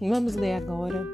Vamos ler agora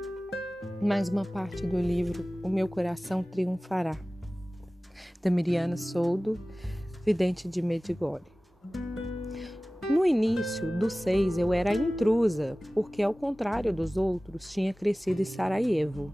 mais uma parte do livro O Meu Coração Triunfará, da Miriana Soldo, vidente de Medigore. No início do seis eu era intrusa, porque ao contrário dos outros tinha crescido em Sarajevo.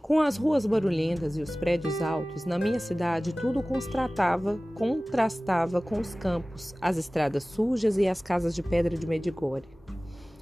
Com as ruas barulhentas e os prédios altos, na minha cidade tudo contrastava com os campos, as estradas sujas e as casas de pedra de Medigore.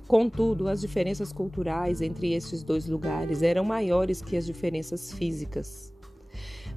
Contudo, as diferenças culturais entre estes dois lugares eram maiores que as diferenças físicas.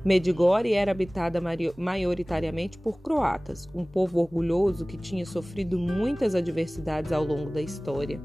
Medigore era habitada maioritariamente por croatas, um povo orgulhoso que tinha sofrido muitas adversidades ao longo da história.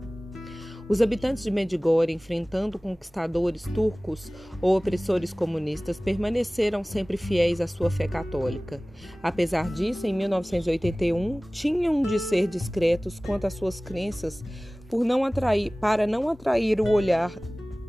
Os habitantes de Medigore, enfrentando conquistadores turcos ou opressores comunistas, permaneceram sempre fiéis à sua fé católica. Apesar disso, em 1981, tinham de ser discretos quanto às suas crenças por não atrair, para não atrair o olhar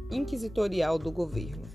inquisitorial do governo.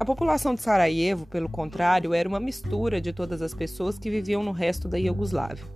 A população de Sarajevo, pelo contrário, era uma mistura de todas as pessoas que viviam no resto da Iugoslávia.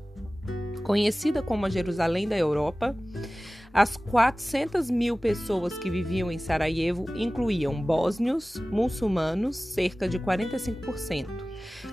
Conhecida como a Jerusalém da Europa, as 400 mil pessoas que viviam em Sarajevo incluíam bósnios, muçulmanos, cerca de 45%,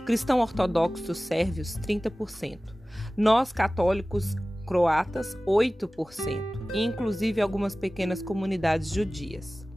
cristãos ortodoxos sérvios, 30%, nós católicos croatas, 8%, e inclusive algumas pequenas comunidades judias.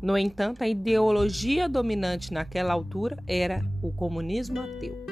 No entanto, a ideologia dominante naquela altura era o comunismo ateu.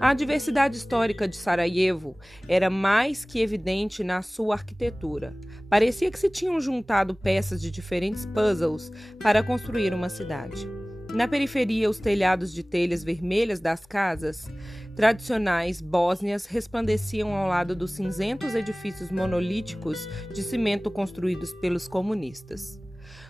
A diversidade histórica de Sarajevo era mais que evidente na sua arquitetura. Parecia que se tinham juntado peças de diferentes puzzles para construir uma cidade. Na periferia, os telhados de telhas vermelhas das casas tradicionais bósnias resplandeciam ao lado dos cinzentos edifícios monolíticos de cimento construídos pelos comunistas.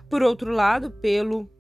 Por outro lado, pelo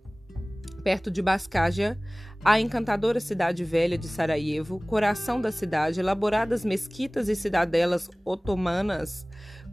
perto de Bascaja, a encantadora cidade velha de Sarajevo, coração da cidade, elaboradas mesquitas e cidadelas otomanas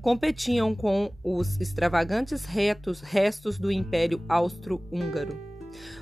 competiam com os extravagantes retos, restos do Império Austro-Húngaro.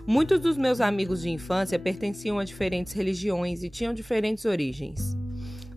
Muitos dos meus amigos de infância pertenciam a diferentes religiões e tinham diferentes origens.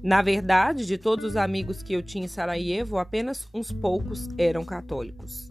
Na verdade, de todos os amigos que eu tinha em Sarajevo, apenas uns poucos eram católicos.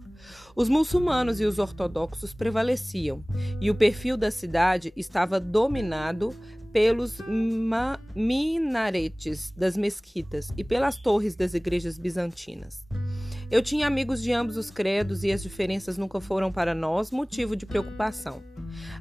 Os muçulmanos e os ortodoxos prevaleciam, e o perfil da cidade estava dominado pelos minaretes das mesquitas e pelas torres das igrejas bizantinas. Eu tinha amigos de ambos os credos e as diferenças nunca foram para nós motivo de preocupação.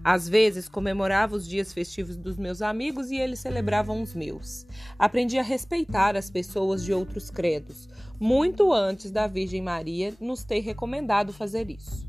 Às vezes comemorava os dias festivos dos meus amigos e eles celebravam os meus. Aprendi a respeitar as pessoas de outros credos, muito antes da Virgem Maria nos ter recomendado fazer isso.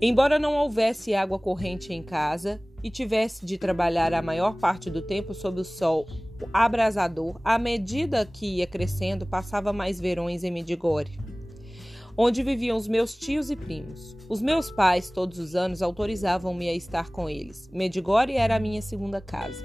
Embora não houvesse água corrente em casa e tivesse de trabalhar a maior parte do tempo sob o sol abrasador, à medida que ia crescendo, passava mais verões em Medigore, onde viviam os meus tios e primos. Os meus pais, todos os anos, autorizavam-me a estar com eles. Medigore era a minha segunda casa.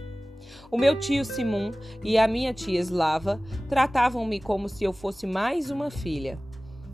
O meu tio Simon e a minha tia Slava tratavam-me como se eu fosse mais uma filha.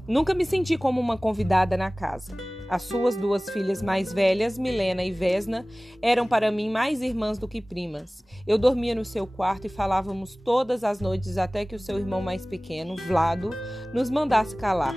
Nunca me senti como uma convidada na casa. As suas duas filhas mais velhas, Milena e Vesna, eram para mim mais irmãs do que primas. Eu dormia no seu quarto e falávamos todas as noites até que o seu irmão mais pequeno, Vlado, nos mandasse calar,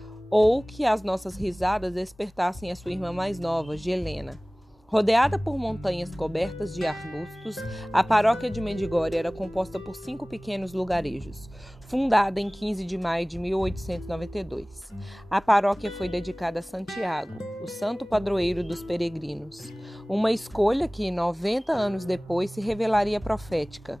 ou que as nossas risadas despertassem a sua irmã mais nova, Gelena. Rodeada por montanhas cobertas de arbustos, a paróquia de Mendigore era composta por cinco pequenos lugarejos, fundada em 15 de maio de 1892. A paróquia foi dedicada a Santiago, o santo padroeiro dos peregrinos, uma escolha que, 90 anos depois, se revelaria profética.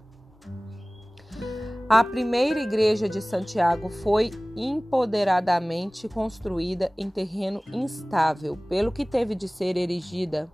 A primeira igreja de Santiago foi empoderadamente construída em terreno instável, pelo que teve de ser erigida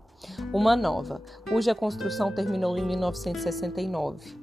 uma nova, cuja construção terminou em 1969.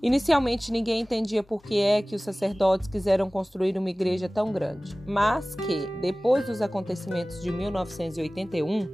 Inicialmente ninguém entendia por que é que os sacerdotes quiseram construir uma igreja tão grande, mas que, depois dos acontecimentos de 1981,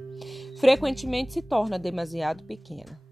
frequentemente se torna demasiado pequena.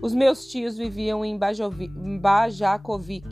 Os meus tios viviam em Bajakovic,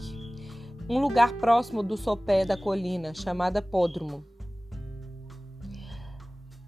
um lugar próximo do sopé da colina, chamada Pódromo.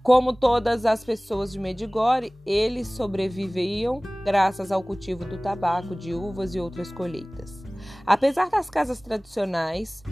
Como todas as pessoas de Medigore, eles sobreviviam graças ao cultivo do tabaco, de uvas e outras colheitas. Apesar das casas tradicionais,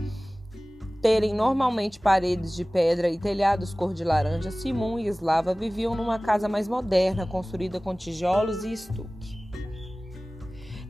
terem normalmente paredes de pedra e telhados cor de laranja, Simon e Slava viviam numa casa mais moderna, construída com tijolos e estuque.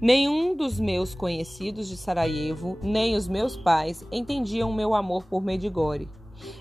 Nenhum dos meus conhecidos de Sarajevo, nem os meus pais, entendiam meu amor por Medigore.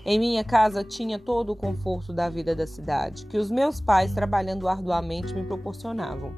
Em minha casa tinha todo o conforto da vida da cidade, que os meus pais, trabalhando arduamente, me proporcionavam.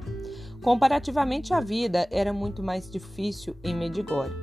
Comparativamente, a vida era muito mais difícil em Medigore.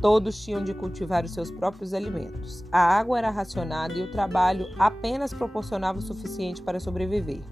Todos tinham de cultivar os seus próprios alimentos. A água era racionada e o trabalho apenas proporcionava o suficiente para sobreviver.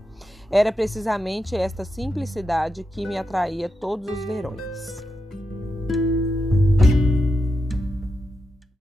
Era precisamente esta simplicidade que me atraía todos os verões.